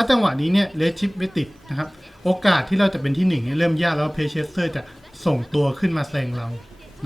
ถ้าจังหวะนี้เนี่ยเลสชิปไม่ติดนะครับ โอกาสที่เราจะเป็นที่หนึ่งเนี่ยเริ่มยากแล้วเพเชสเซอร์จะส่งตัวขึ้นมาแซงเรา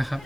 นะครับ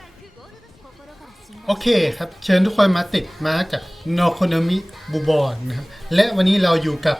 โอเคครับ เชิญทุกคนมาติดมากับโนโคโนมิบูบอนนะครับและวันนี้เราอยู่กับ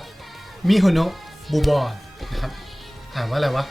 มิโฮโนบูบอนนะครับอ่านว่าอะไรวะ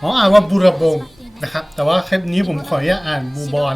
อ๋ออ่านว่าบูระบงนะครับ แต่ว่าคลิปนี้ผมขออนุญาตอ่านบูบอน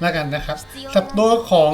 แล้วกันนะครับ สับตัวของ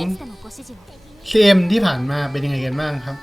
CM ที่ผ่านมาเป็นยังไงกันบ้างครับ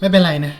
ไม่เป็นไรนะ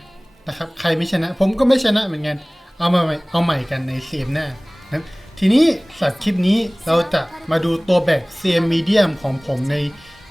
นะครับ ใครไม่ชนะ ผมก็ไม่ชนะเหมือนกัน เอามาใหม่เอาใหม่กันใน CM หน้านะทีนี้สับคลิปนี้เราจะมาดูตัวแบก CM Medium ของผมใน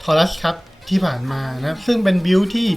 ทอรัสครับที่ผ่านมานะ ซึ่งเป็นบิลที่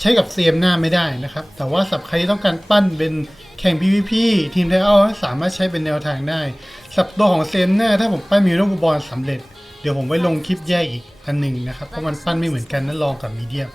ใช้กับ CM หน้าไม่ได้นะครับ แต่ว่าสับใครที่ต้องการปั้นเป็นแข่ง PVP ทีมไทเอาสามารถใช้เป็นแนวทางได้ สับตัวของ CM หน้าถ้าผมปั้นมิวโนบูบอลสำเร็จ เดี๋ยวผมไว้ลงคลิปแยกอีกอันหนึ่งนะครับ เพราะมันปั้นไม่เหมือนกันนั่นลองกับมีเดียม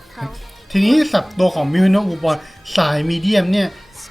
ทีนี้สับตัวของมิวโนบูบอลสายมีเดียมเนี่ย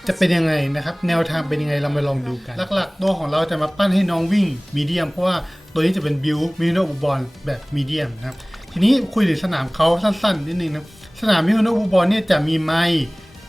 จะเป็นยังไงนะครับ แนวทางเป็นยังไงเรามาลองดูกัน หลักๆ ตัวของเราจะมาปั้นให้น้องวิ่งมีเดียมเพราะว่าตัวนี้จะเป็นบิวมิวโนบูบอลแบบมีเดียมนะครับทีนี้คุยถึงสนามเขาสั้นๆนิดนึงนะสนามมิวโนบูบอลเนี่ยจะมีไมล์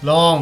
ลอง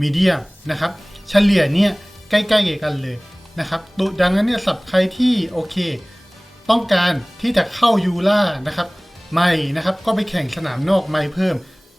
มีเดียมนะครับเฉลี่ยเนี่ยใกล้ๆกันเลยนะครับตัวดังนั้นเนี่ยสับใครที่โอเค ต้องการที่จะเข้ายูล่านะครับไม่นะครับก็ไปแข่งสนามนอกไม่เพิ่ม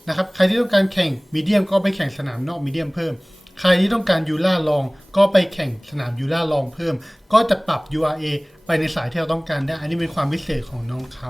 นะครับ ใครที่ต้องการแข่งมีเดียมก็ไปแข่งสนามนอกมีเดียมเพิ่ม ใครที่ต้องการยูล่าลอง ก็ไปแข่งสนามยูล่าลองเพิ่ม ก็จะปรับ URA ไปในสายที่เราต้องการได้ อันนี้เป็นความพิเศษของน้องเขา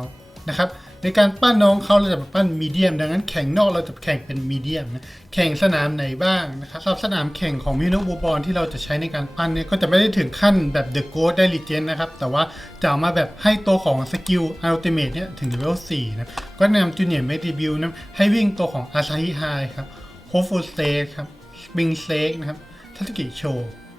นะครับ ในการปั้นน้องเขาเราจะปั้นมีเดียม ดังนั้นแข่งนอกเราจะแข่งเป็นมีเดียมนะแข่งสนามไหนบ้างนะครับสนามแข่งของมิโนบูบอลที่เราจะใช้ในการปั้นเนี่ยก็จะไม่ได้ถึงขั้นแบบเดอะโกดได้ลีเจนนะครับ แต่ว่าจะเอามาแบบให้ตัวของสกิลอัลติเมทเนี่ยถึงเลเวล4นะก็นะนำจูเนียร์เมดิบิลนะให้วิ่งตัวของอาซาฮิไฮครับโฮฟูสเตครับสปริงเซกนะครับทัตกิโช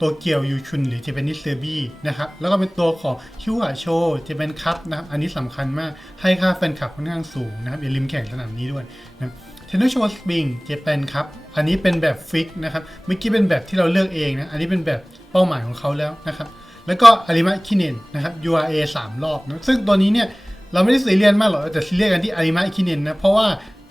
ตัวเกียวยูชุนหรือเจะเปนนิสเซอร์บี้นะครับแล้วก็เป็นตัวของฮิวอะโชเจะเปนคัพนะครับอันนี้สำคัญมากให้ค่าแฟนคลับค่อนข้างสูงนะครับอย่าลืมแข่งสนามนี้ด้วยนะเทนนิสโชว์สปริงเจแปนครับอันนี้เป็นแบบฟิกนะครับเมื่อกี้เป็นแบบที่เราเลือกเองนะอันนี้เป็นแบบเป้าหมายของเขาแล้วนะครับแล้วก็อาริมะคิเนนนะครับ URA 3 รอบนะซึ่งตัวนี้เนี่ยเราไม่ได้ซีเรียสมากหรอกแต่ซีเรียสกันที่อาริมะคิเนนนะเพราะว่า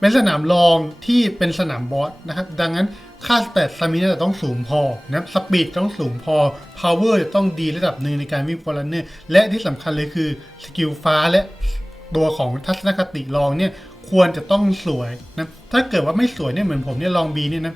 เป็นสนามรองที่เป็นสนามบอสนะครับดังนั้น ค่าสเตตสมินาจะต้องสูงพอนะสปีดต้องสูงพอพาวเวอร์จะต้องดีระดับหนึ่งในการวิ่งฟอร์เนอร์และที่สำคัญเลยคือสกิลฟ้าและตัวของทัศนคติรองเนี่ยควรจะต้องสวยนะถ้าเกิดว่าไม่สวยเนี่ยเหมือนผมเนี่ยลองบีเนี่ยนะ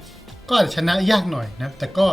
ก็อาจจะชนะยากหน่อยนะแต่ก็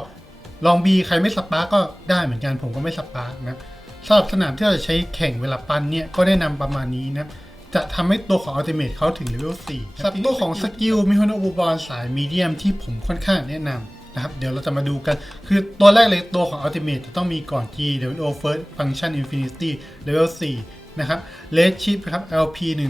ลองบีใครไม่สปาร์ก็ได้เหมือนกันผมก็ไม่สปาร์กนะสำหรับสนามที่เราจะใช้แข่งเวลาปั้นเนี่ยก็แนะนำประมาณนี้นะ จะทำให้ตัวของอัลติเม e เขาถึงเลเวล4สับตัวของสกิลมิโฮโนบูบอลสายมีเดียมที่ผมค่อนข้างแนะนำนะครับ เดี๋ยวเราจะมาดูกัน คือตัวแรกเลยตัวของอัลติเม e จะต้องมีก่อน G W O First Function Infinity Level 4นะครับ Red Chip ครับ LP 1 2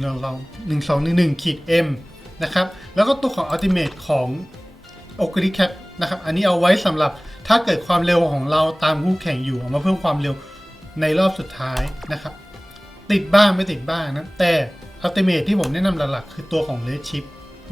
1 2 1 1ขีด M นะครับ แล้วก็ตัวของอัลติเม e ของ o c u l i Cap นะครับ อันนี้เอาไว้สำหรับถ้าเกิดความเร็วของเราตามคู่แข่งอยู่ เอามาเพิ่มความเร็วในรอบสุดท้ายนะครับ ติดบ้างไม่ติดบ้างนะแต่อัลติเมทที่ผมแนะนำหลักๆ คือตัวของเลดชิป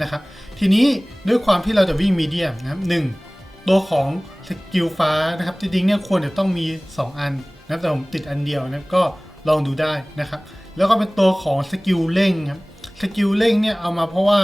นะครับทีนี้ด้วยความที่เราจะวิ่งมีเดียมนะครับหนึ่งตัวของสกิลฟ้านะครับจริงๆเนี่ยควรจะต้องมี 2 อันนะแต่ผมติดอันเดียวนะก็ลองดูได้นะครับแล้วก็เป็นตัวของสกิลเร่งครับสกิลเร่งเนี่ยเอามาเพราะว่า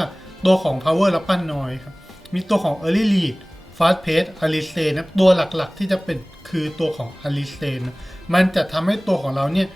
ตัวของ power และปั้นน้อยครับมีตัวของ early lead fast pace a l i s e นะตัวหลักๆที่จะเป็นคือตัวของ a l i s e นะมันจะทำให้ตัวของเราเนี่ย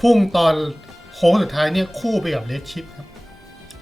พุ่งตอนโค้งสุดท้ายเนี่ยคู่ไปกับเลดชิปครับ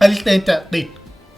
อลิสเตนจะติด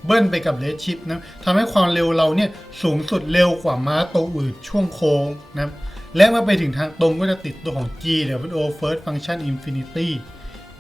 เบิ้ลไปกับเลดชิปนะทำให้ความเร็วเราเนี่ยสูงสุดเร็วกว่าม้าตัวอื่นช่วงโค้งนะและเมื่อไปถึงทางตรงก็จะติดตัวของ G หรือ O First Function Infinity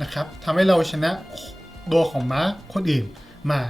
นะครับทำให้เราชนะตัวของม้าคนอื่นมา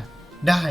ได้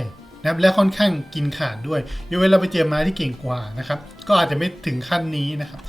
นะครับและค่อนข้างกินขาดด้วยยกเว้นเราไปเจอม้าที่เก่งกว่านะครับ ก็อาจจะไม่ถึงขั้นนี้นะครับ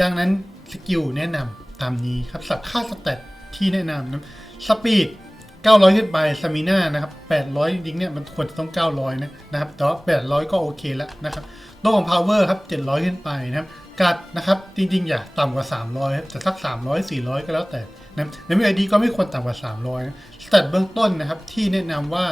ดังนั้นสกิลแนะนำ ตามนี้ครับสับค่าสเตตที่แนะนำนะสปีด900 ขึ้นไปสมิน่านะครับ 800 จริงๆเนี่ยมันควรจะต้อง 900 นะนะครับแต่ว่า800 ก็โอเคแล้วนะครับตัวของ power ครับ 700 ขึ้นไปนะครับ กัดนะครับ จริง ๆ อย่าต่ำกว่า 300ครับแต่สัก 300 400 ก็แล้วแต่นะในมีไอดีก็ไม่ควรต่ำกว่า 300นะสเตตเบื้องต้นนะครับ ที่แนะนำว่า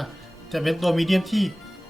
จะเป็นตัวมีเดียมที่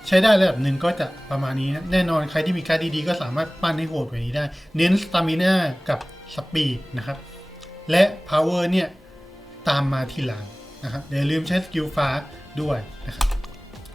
ใช้ได้ระดับหนึ่งก็จะประมาณนี้นะแน่นอนใครที่มีการดดีๆ ก็สามารถปั้นให้โหดกว่านี้ได้ เน้นสตามิน่ากับสปีดนะครับ และ power เนี่ยตามมาทีหลังนะครับอย่าลืมใช้สกิลฟ้าด้วยนะครับ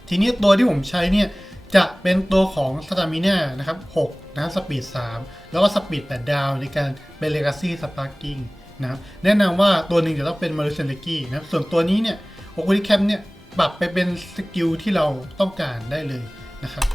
ทีนี้ตัวที่ผมใช้เนี่ยจะเป็นตัวของสตามิน่านะครับ6นะครับสปีด 3 แล้วก็สปีด8ดาวในการเป็นเลกาซี่สปาร์กิ้งนะครับแนะนำว่าตัวหนึ่งจะต้องเป็นมาริเซนเลกี้นะครับส่วนตัวนี้เนี่ยโอคุลิแคมเนี่ยปรับไปเป็นสกิลที่เราต้องการได้เลยนะครับ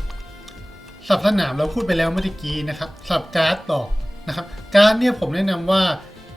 สับสนามเราพูดไปแล้วเมื่อกี้นะครับสับการ์ดต่อนะครับการ์ดเนี่ยผมแนะนำว่า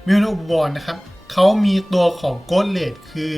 มิวโนบอลนะครับเขามีตัวของโกลเลดคือ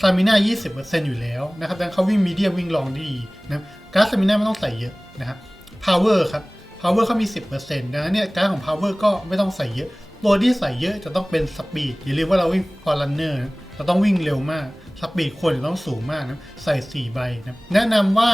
ซามิน่า20%อยู่แล้วนะครับดังนั้นเขาวิ่งมีเดียวิ่งลองได้ดีนะครับการ์ดซามิน่าไม่ต้องใส่เยอะนะครับ power ครับ power เขามี 10%ดังนั้นเนี่ยการของ power ก็ไม่ต้องใส่เยอะ ตัวที่ใส่เยอะจะต้องเป็นสปีดอย่าลืมว่าเราวิ่งพอลันเนอร์เราต้องวิ่งเร็วมาก สปีดควรจะต้องสูงมากนะ ใส่ 4 ใบนะ แนะนำว่า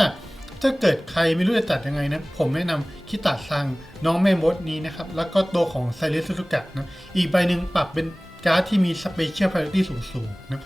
ถ้าเกิดใครไม่รู้จะจัดยังไงนะผมแนะนำคิตาซังน้องแม่มดนี้นะครับ แล้วก็ตัวของไซเลสสุกะนะอีกใบหนึ่งปรับเป็นการ์ดที่มีสเปเชียลพาริตี้สูงๆนะ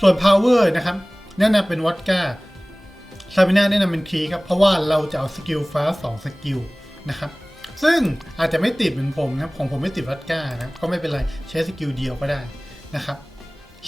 ส่วน Power นะครับแนะนำเป็นวอตก้าซาบิน่าแนะนำเป็นคีครับ เพราะว่าเราจะเอาสกิลฟ้า 2 สกิลนะครับซึ่งอาจจะไม่ติดเหมือนผมนะครับของผมไม่ติดวอตก้านะก็ไม่เป็นไรใช้สกิลเดียวก็ได้นะครับ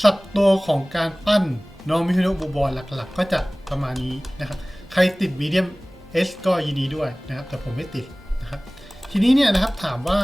สับตัวของการปั้นน้องมิฮิโนบูบอลหลักๆ ก็จะประมาณนี้นะครับ ใครติดมีเดียม S ก็ยินดีด้วยนะครับ แต่ผมไม่ติดนะครับ ทีนี้เนี่ยนะครับถามว่า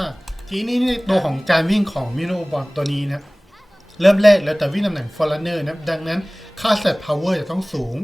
ทีนี้ในตัวของการวิ่งของมิโนบอลตัวนี้นะครับเริ่มแรกแล้วแต่วิ่งตำแหน่งฟอร์เนอร์นะครับดังนั้นค่าเซตพาวเวอร์จะต้องสูง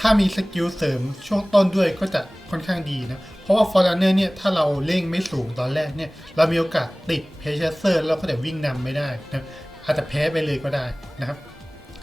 ถ้ามีสกิลเสริมช่วงต้นด้วยก็จะค่อนข้างดีนะ เพราะว่าฟอร์เนอร์เนี่ยถ้าเราเร่งไม่สูงตอนแรกเนี่ย เรามีโอกาสติดเพชเซอร์แล้วก็แต่วิ่งนำไม่ได้นะอาจจะแพ้ไปเลยก็ได้นะครับ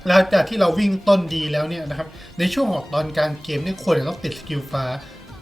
หลังจากที่เราวิ่งต้นดีแล้วเนี่ยนะครับในช่วงของตอนกางเกมเนี่ยควรจะต้องติดสกิลฟ้า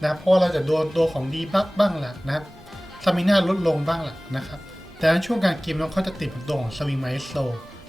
นะเพราะเราจะโดนตัวของดีบักบ้างหล่ะนะครับสมิน่าลดลงบ้างหล่ะนะครับแต่ในช่วงกางเกมน้องเขาจะติดตัวของสวิงไมโซ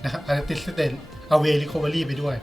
นะครับอาจจะติดสเตนเอาเวลิโคเวอรี่ไปด้วย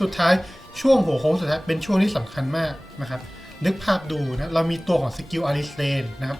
สุดท้ายช่วงหัวโค้งสุดท้ายเป็นช่วงที่สำคัญมากนะครับนึกภาพดูนะเรามีตัวของสกิลอาริสเลนนะครับ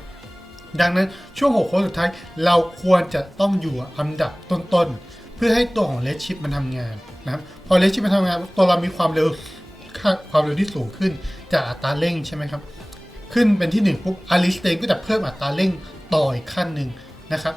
ดังนั้นช่วงหัวโค้งสุดท้ายเราควรจะต้องอยู่อันดับต้นๆ พื่อให้ตัวของเลชิปมันทำงานนะครับพอเลชิปมันทำงานตัวเรามีความเร็วค่าความเร็วที่สูงขึ้นจากอัตราเร่งใช่ไหมครับ ขึ้นเป็นที่1ปุ๊บอาริสเตนก็จะเพิ่มอัตราเร่งต่ออีกขั้นหนึ่งนะครับ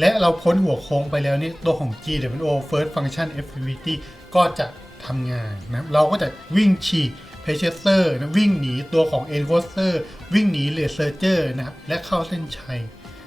และเราพ้นหัวโค้งไปแล้วนี่ตัวของ G W O First Function Effectivity ก็จะทำงานนะเราก็จะวิ่งฉีก p r e c e s s o r นะวิ่งหนีตัวของ Enforcer วิ่งหนี Researcher นะครับและเข้าเส้นชัย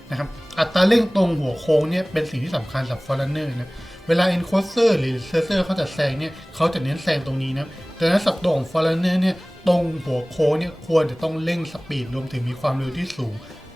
นะครับอัตราเร่งตรงหัวโค้งเนี่ยเป็นสิ่งที่สำคัญสำหรับ Foreigner นะ เวลา Enforcer หรือ Researcher เขาจะแซงเนี่ยเขาจะเน้นแซงตรงนี้นะแต่ในสับตัวของ Foreigner เนี่ยตรงหัวโค้งเนี่ยควรจะต้องเร่งสปีดรวมถึงมีความเร็วที่สูง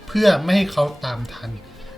เพื่อไม่ให้เขาตามทัน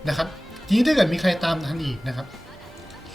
นะครับทีนี้ถ้าเกิดมีใครตามทันอีกนะครับ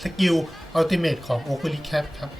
สกิลอัลติเม e ของ o c u l i c a p ครับ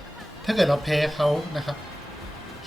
ถ้าเกิดเราแพ้เขานะครับ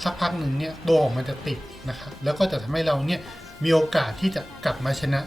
สักพักหนึ่งเนี่ยตัวของมันจะติดนะครับแล้วก็จะทำให้เราเนี่ยมีโอกาสที่จะกลับมาชนะ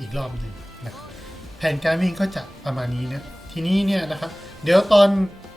อีกรอบหนึ่งนะครับแผนการวิ่งก็จะประมาณนี้นะ ทีนี้เนี่ยนะครับ เดี๋ยวตอน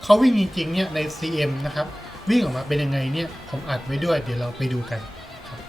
เขาวิ่งจริงๆเนี่ยใน CM นะครับ วิ่งออกมาเป็นยังไงเนี่ยผมอัดไว้ด้วย เดี๋ยวเราไปดูกันครับ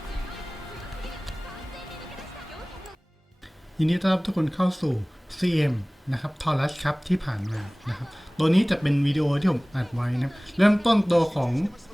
ยินดีต้อนรับทุกคนเข้าสู่ CM นะครับทอรัสครับที่ผ่านมานะครับตัวนี้จะเป็นวิดีโอที่ผมอัดไว้นะเริ่มต้นตัวของ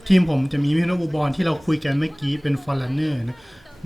ทีมผมจะมีมิโนบูบอลที่เราคุยกันเมื่อกี้เป็นฟอร์ r เนอร์นะ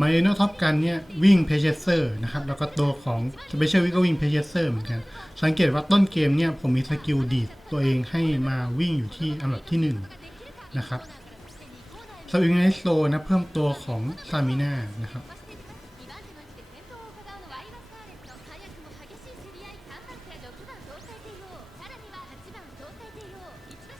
มาเนอท็อปกันเนี่ยวิ่งเพเชเซอร์นะครับ แล้วก็ตัวของสเปเชียลวิ่งก็วิ่งเพเชเซอร์เหมือนกัน สังเกตว่าต้นเกมเนี่ยผมมีสกิลดีดตัวเองให้มาวิ่งอยู่ที่อันดับที่หนึ่งนะครับสวิงไนโซนะเพิ่มตัวของซามิน่านะครับ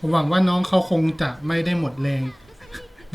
ผมหวังว่าน้องเขาคงจะไม่ได้หมดแรง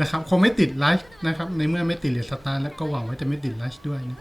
นะครับคงไม่ติดไลฟ์นะครับ ในเมื่อไม่ติดเหรียญสตาร์แล้วก็หวังว่าจะไม่ติดไลฟ์ด้วยนะ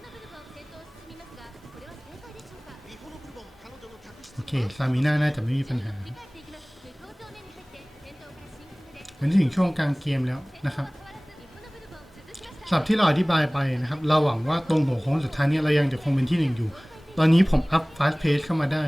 โอเค ซามิน่าน่าจะไม่มีปัญหาวันนี้ถึงช่วงกลางเกมแล้วนะครับสับที่เราอธิบายไปนะครับ เราหวังว่าตรงหัวโค้งสุดท้ายเนี้เรายังจะคงเป็นที่หนึ่งอยู่ ตอนนี้ผมอัพฟาสเพ c เข้ามาได้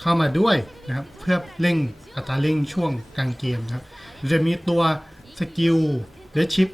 เข้ามาด้วยนะครับ เพื่อเร่งอัตราเร่งช่วงกลางเกมนะครับ จะมีตัว สกิลและชิป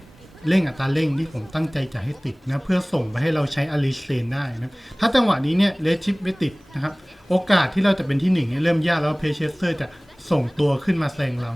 เร่งอัตราเร่งที่ผมตั้งใจจะให้ติดนะ เพื่อส่งไปให้เราใช้อลิเซนได้นะถ้าจังหวะนี้เนี่ยเลชิปไม่ติดนะครับ โอกาสที่เราจะเป็นที่หนึ่งเนี่ยเริ่มยากแล้วเพเชสเซอร์จะส่งตัวขึ้นมาแซงเรา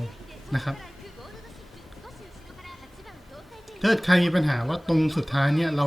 นะครับถ้าเกิดใครมีปัญหาว่าตรงสุดท้ายเนี่ยเรา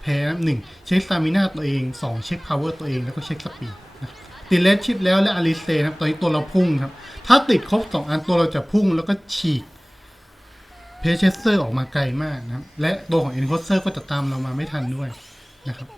แพ้หนึ่งเช็คสตามินาตัวเอง 2 เช็คพาวเวอร์ตัวเองแล้วก็เช็คสปีดนะติดเลสชิปแล้วและอาริเซนะครับตอนนี้ตัวเราพุ่งครับ ถ้าติดครบ 2 อันตัวเราจะพุ่งแล้วก็ฉีก เพเชสเซอร์ออกมาไกลมากนะครับ และตัวของเอ็นโคเซอร์ก็จะตามเรามาไม่ทันด้วยนะครับ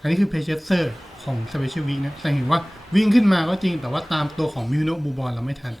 อันนี้คือเพเชสเซอร์ของสเปเชียลวีนะแต่เห็นว่าวิ่งขึ้นมาก็จริง แต่ว่าตามตัวของมิวโนบูบอลเราไม่ทัน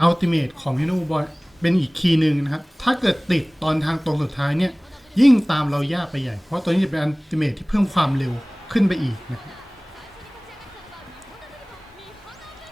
อัลติเมทของมิวโนบูบอลเป็นอีกคีย์หนึ่งนะครับ ถ้าเกิดติดตอนทางตรงสุดท้ายเนี่ย ยิ่งตามเรายากไปใหญ่ เพราะตัวนี้จะเป็นอัลติเมทที่เพิ่มความเร็วขึ้นไปอีกนะครับ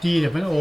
G W O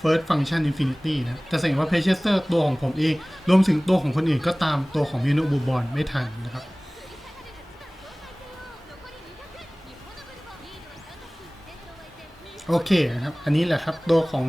First Function Infinity นะจะสังเกตว่า p a c e s e r ตัวของผมเอง รวมถึงตัวของคนอื่นก็ตามตัวของ Mino b u b o n ไม่ทันนะครับโอเคนะครับ อันนี้แหละครับตัวของ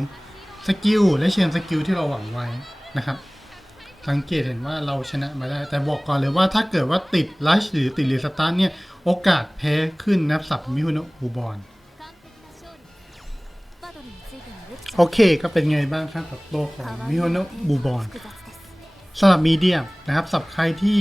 สกิลและเชนสกิลที่เราหวังไว้นะครับ สังเกตเห็นว่าเราชนะมาได้ แต่บอกก่อนเลยว่าถ้าเกิดว่าติดลัชหรือติดรีสตาร์เนี่ย โอกาสแพ้ขึ้นนับสับมิโนบูบอล โอเคก็เป็นไงบ้างครับกับตัวของมิโนบูบอลสำหรับมีเดียมนะครับสำหรับใครที่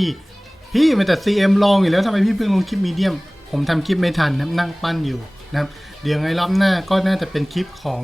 พี่มันแต่ CM ลองอยู่แล้วทำไมพี่เพิ่งลงคลิปมีเดียม ผมทำคลิปไม่ทันนะนั่งปั้นอยู่นะครับเดี๋ยวไงรอบหน้าก็น่าจะเป็นคลิปของ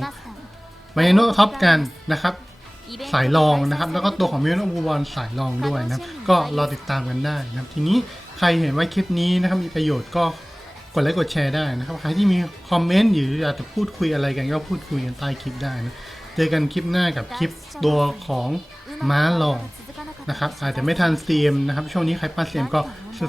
ไมโนท็อปกันนะครับสายรองนะครับ แล้วก็ตัวของมิโนบูบอลสายรองด้วยนะครับก็รอติดตามกันได้นะครับทีนี้ใครเห็นว่าคลิปนี้นะครับมีประโยชน์ก็ ดไลค์กดแชร์ได้นะครับ ใครที่มีคอมเมนต์หรืออยากจะพูดคุยอะไรกันก็พูดคุยกันใต้คลิปได้นะ เจอกันคลิปหน้ากับคลิปตัวของม้าลองนะครับ อาจจะไม่ทัน CM นะครับ ช่วงนี้ใครปั้น CM ก็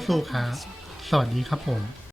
สู้ๆครับ สวัสดีครับผม